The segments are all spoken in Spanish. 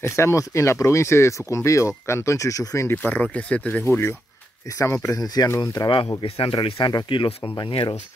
Estamos en la provincia de Sucumbío, Cantón Chuchufindi, parroquia 7 de julio. Estamos presenciando un trabajo que están realizando aquí los compañeros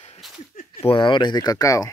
podadores de cacao.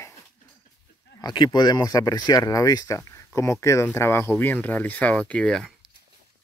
Aquí podemos apreciar la vista, cómo queda un trabajo bien realizado aquí, vea.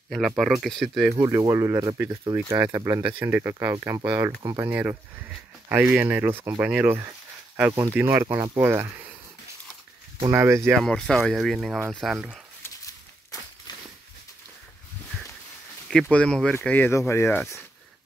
En la parroquia 7 de julio, vuelvo y le repito, está ubicada esta plantación de cacao que han podado los compañeros. Ahí vienen los compañeros a continuar con la poda. Una vez ya almorzado, ya vienen avanzando. Aquí podemos ver que hay dos variedades.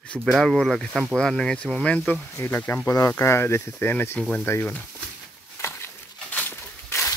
Super árbol, la que están podando en este momento, y la que han podado acá de CCN 51.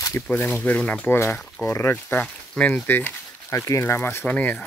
Aquí podemos ver una poda correctamente aquí en la Amazonía.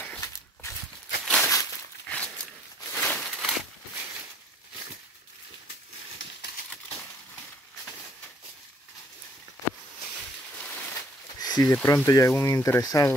Si de pronto hay algún interesado,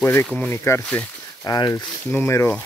puede comunicarse al número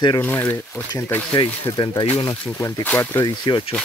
0986 71 54 18.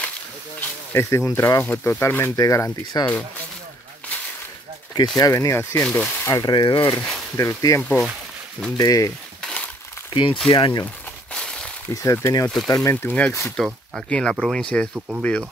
Este es un trabajo totalmente garantizado que se ha venido haciendo alrededor del tiempo de 15 años y se ha tenido totalmente un éxito aquí en la provincia de Sucumbío.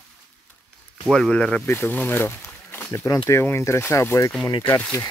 Vuelvo y le repito el número. De pronto un interesado puede comunicarse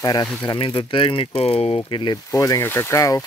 para asesoramiento técnico o que le poden el cacao,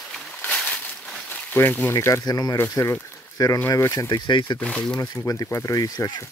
pueden comunicarse al número 0986 71 54 18.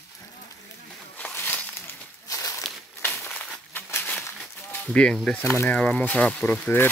Bien, de esta manera vamos a proceder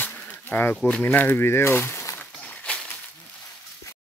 a culminar el video